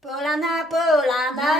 Polana, polana,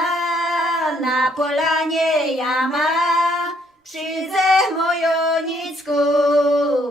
na polanie jama. Przyjdę mojonicku,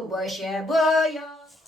bo się boją.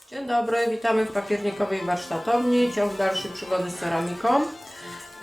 Dzień dobry, witamy w papiernikowej warsztatowni. Ciąg dalszy przygody z ceramiką.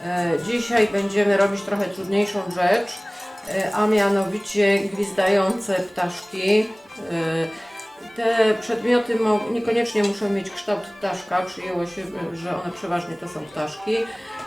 E, Dzisiaj będziemy robić trochę trudniejszą rzecz, e, a mianowicie gwizdające ptaszki. Te przedmioty niekoniecznie muszą mieć kształt ptaszka, przyjęło się, że one przeważnie to są ptaszki.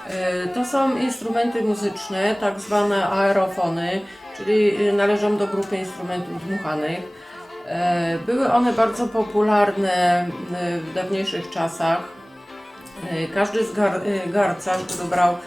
E, To są instrumenty muzyczne, tak zwane aerofony, czyli e, należą do grupy instrumentów dmuchanych. E, Były one bardzo popularne w dawniejszych czasach. Każdy z gar, garcarz, który brał,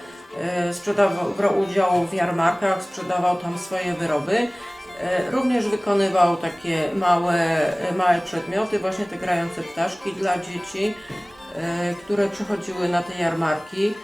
sprzedawał, brał udział w jarmarkach, sprzedawał tam swoje wyroby. E, Również wykonywał takie małe, e, małe przedmioty, właśnie te grające ptaszki dla dzieci, e, które przychodziły na te jarmarki.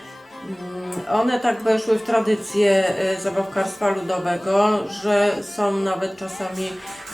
Mm, One tak weszły w tradycję e, zabawkarstwa ludowego, że są nawet czasami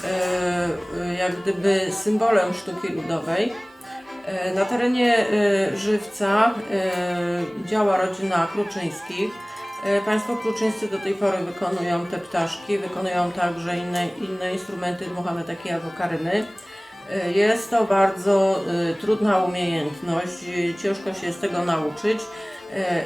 e, e, jak gdyby symbolem sztuki ludowej. E, Na terenie e, Żywca e, działa rodzina Kluczyńskich. E, Państwo Kluczyńscy do tej pory wykonują te ptaszki, wykonują także inne, inne instrumenty dmuchane takie jak okaryny. Jest to bardzo trudna umiejętność, ciężko się z tego nauczyć.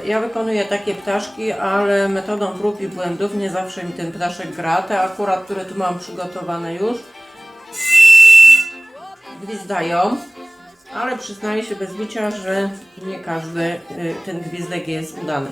Ja wykonuję takie ptaszki, ale metodą prób i błędów nie zawsze mi ten ptaszek gra. Te akurat, które tu mam przygotowane już, gwizdają, ale przyznaję się bez bicia, że nie każdy y, ten gwizdek jest udany.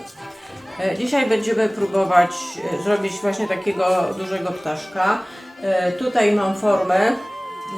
E, Dzisiaj będziemy próbować e, zrobić właśnie takiego dużego ptaszka. E, Tutaj mam formę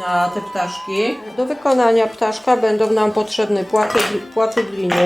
na te ptaszki. Do wykonania ptaszka będą nam potrzebne płaty, płaty gliny,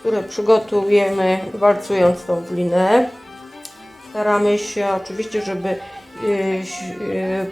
które przygotujemy walcując tą glinę. Staramy się oczywiście, żeby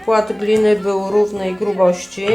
płat gliny był równej grubości,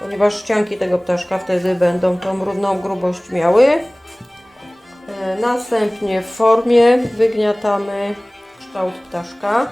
ponieważ ścianki tego ptaszka wtedy będą tą równą grubość miały. E, Następnie w formie wygniatamy kształt ptaszka.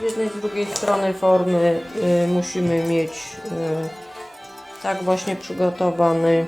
Z jednej z drugiej strony formy y, musimy mieć y, tak właśnie przygotowany,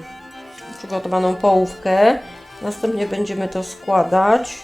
przygotowaną połówkę. Następnie będziemy to składać.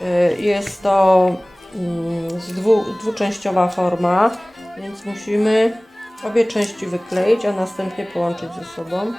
Y, Jest to mm, dwu, dwuczęściowa forma, więc musimy obie części wykleić, a następnie połączyć ze sobą.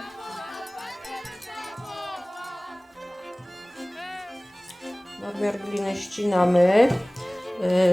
Nadmiar gliny ścinamy.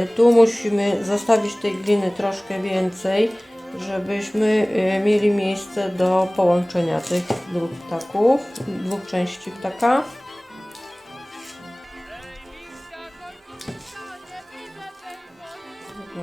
Y, Tu musimy zostawić tej gliny troszkę więcej, żebyśmy y, mieli miejsce do połączenia tych dwóch ptaków, dwóch części ptaka.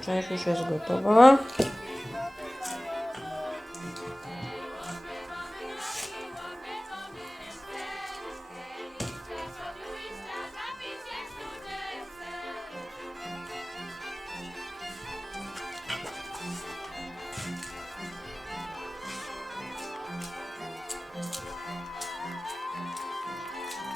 Część już jest gotowa.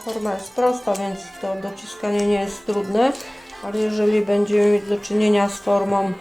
Forma jest prosta, więc to dociskanie nie jest trudne, ale jeżeli będziemy mieć do czynienia z formą y,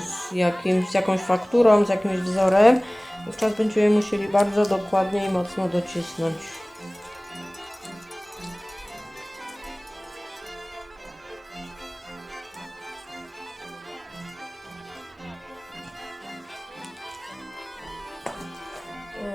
z, jakimś, z jakąś fakturą, z jakimś wzorem, wówczas będziemy musieli bardzo dokładnie i mocno docisnąć.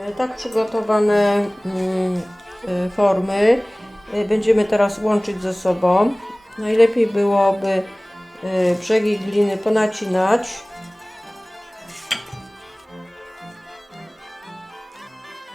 E, Tak przygotowane mm, formy e, będziemy teraz łączyć ze sobą. Najlepiej byłoby e, brzegi gliny ponacinać.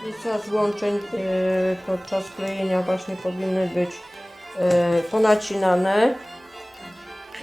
Miejsca złączeń podczas klejenia właśnie powinny być ponacinane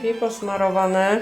i posmarowane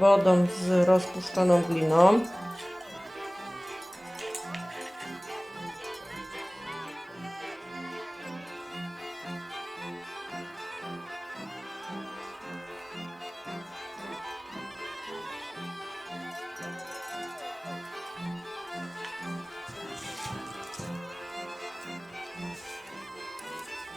wodą z rozpuszczoną gliną.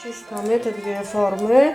Wciskamy te dwie formy.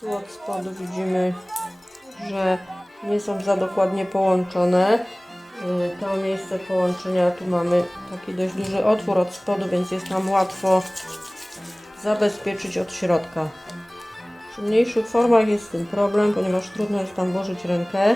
Tu od spodu widzimy, że nie są za dokładnie połączone. Y, To miejsce połączenia, tu mamy taki dość duży otwór od spodu, więc jest nam łatwo zabezpieczyć od środka. Przy mniejszych formach jest z tym problem, ponieważ trudno jest tam włożyć rękę.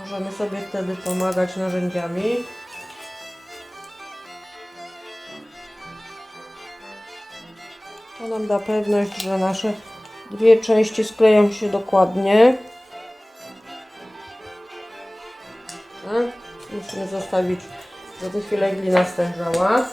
Możemy sobie wtedy pomagać narzędziami. To nam da pewność, że nasze dwie części skleją się dokładnie. A, Musimy zostawić, żeby chwilę glina stężała.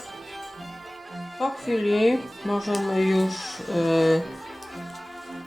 Po chwili możemy już y,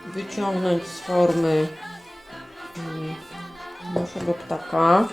wyciągnąć z formy y, naszego ptaka.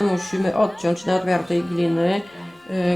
Musimy odciąć nadmiar tej gliny,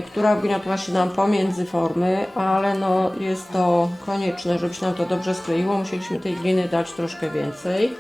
która wgniotła się nam pomiędzy formy, ale no jest to konieczne, żeby się nam to dobrze skleiło. Musieliśmy tej gliny dać troszkę więcej.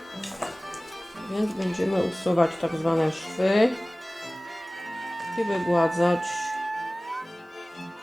Więc będziemy usuwać tak zwane szwy i wygładzać,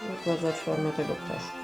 wygładzać formę tego ptaszka.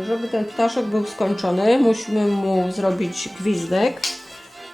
Y, Żeby ten ptaszek był skończony, musimy mu zrobić gwizdek.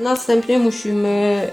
Następnie musimy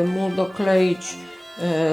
y, mu dokleić y,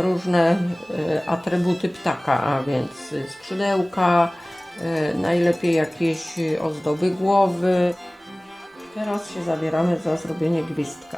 różne y, atrybuty ptaka, a więc skrzydełka, y, najlepiej jakieś ozdoby głowy. Teraz się zabieramy za zrobienie gwizdka.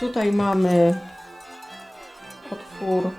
Tutaj mamy otwór,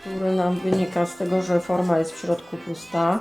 który nam wynika z tego, że forma jest w środku pusta.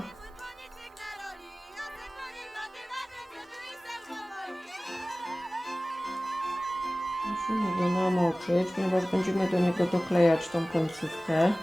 Go namoczyć, ponieważ będziemy do niego doklejać tą końcówkę.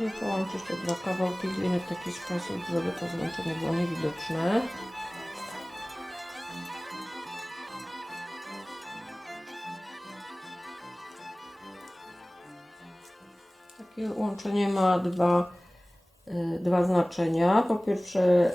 Musimy połączyć te dwa kawałki gliny w taki sposób, żeby to złączenie było niewidoczne. Takie łączenie ma dwa, y, dwa znaczenia. Po pierwsze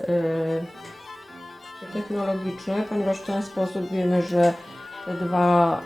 y, technologiczne, ponieważ w ten sposób wiemy, że te dwa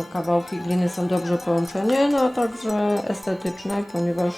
y, kawałki gliny są dobrze połączone, no a także estetyczne, ponieważ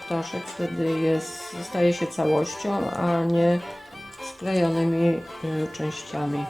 ptaszek wtedy jest, staje się całością, a nie sklejonymi y, częściami.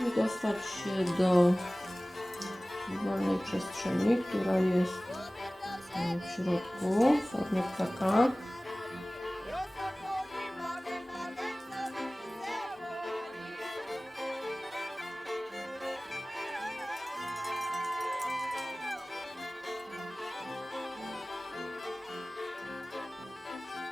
Musimy dostać się do wolnej przestrzeni, która jest e, w środku formie ptaka.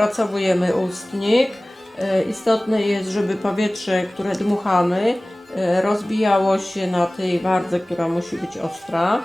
Opracowujemy ustnik. E, Istotne jest, żeby powietrze, które dmuchamy, e, rozbijało się na tej wardze, która musi być ostra.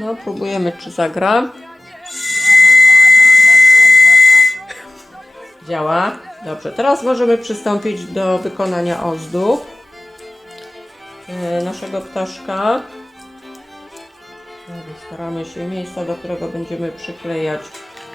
No, próbujemy, czy zagra. Działa. Dobrze, teraz możemy przystąpić do wykonania ozdób e, naszego ptaszka. Staramy się miejsca, do którego będziemy przyklejać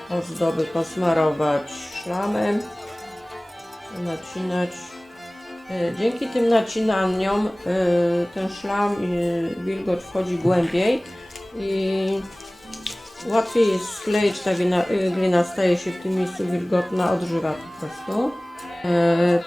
ozdoby, posmarować szlamem, nacinać. E, Dzięki tym nacinaniom e, ten szlam, e, wilgoć wchodzi głębiej i łatwiej jest skleić, ta glina, glina staje się w tym miejscu wilgotna, odżywa po prostu.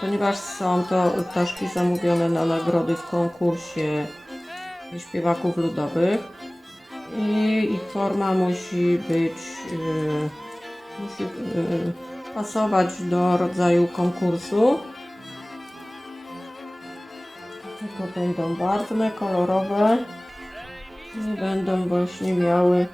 Ponieważ są to ptaszki zamówione na nagrody w konkursie śpiewaków ludowych i ich forma musi być, musi e, pasować do rodzaju konkursu. Tylko będą barwne, kolorowe. Nie będą właśnie miały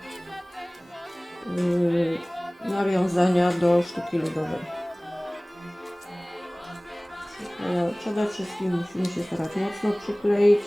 e, nawiązania do sztuki ludowej. Przede wszystkim musimy się starać mocno przykleić,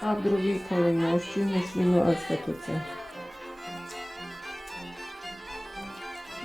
a w drugiej kolejności myślimy o estetyce.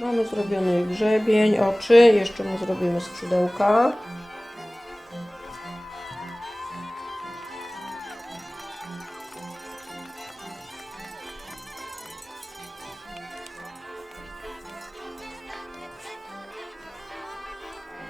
Mamy zrobiony grzebień, oczy, jeszcze mu zrobimy skrzydełka.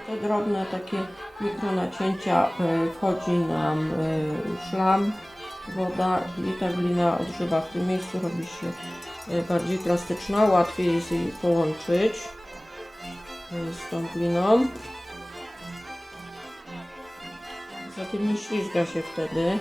Te drobne takie mikronacięcia e, wchodzi nam e, szlam, woda i ta glina odżywa w tym miejscu, robi się bardziej plastyczna, łatwiej jest jej połączyć e, z tą gliną. Zatem nie ślizga się wtedy,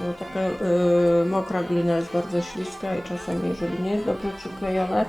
bo taka e, mokra glina jest bardzo śliska i czasami jeżeli nie jest dobrze przyklejone,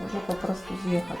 może po prostu zjechać.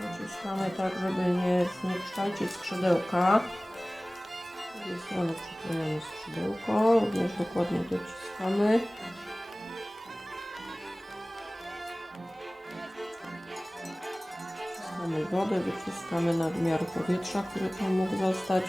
Naciskamy tak, żeby nie zniekształcić skrzydełka. Drugiej strony przyklejamy skrzydełko, również dokładnie dociskamy. Wciskamy wodę, wyciskamy nadmiar powietrza, który tam mógł zostać.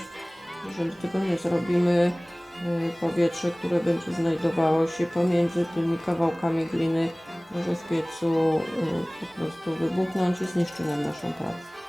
Jeżeli tego nie zrobimy, y, powietrze, które będzie znajdowało się pomiędzy tymi kawałkami gliny, może w piecu y, po prostu wybuchnąć i zniszczy nam naszą pracę.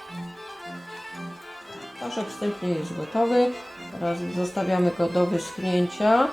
Ptaszek wstępnie jest gotowy. Teraz zostawiamy go do wyschnięcia.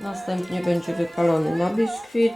Następnie będzie wypalony na biskwit.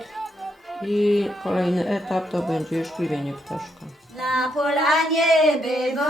I kolejny etap to będzie już kliwienie ptaszka. Na polanie bywą,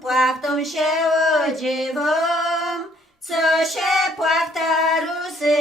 płachtą się odziewą, co się płachta rusy,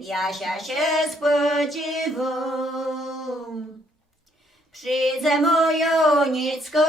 Jasia się spodziewą. Przyjdę moją nicko,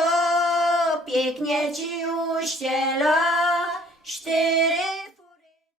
pięknie ci uściela, Cztery.